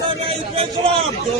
पराई जवाबो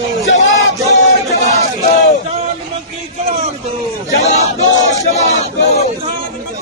जा दोस्ती जाम जा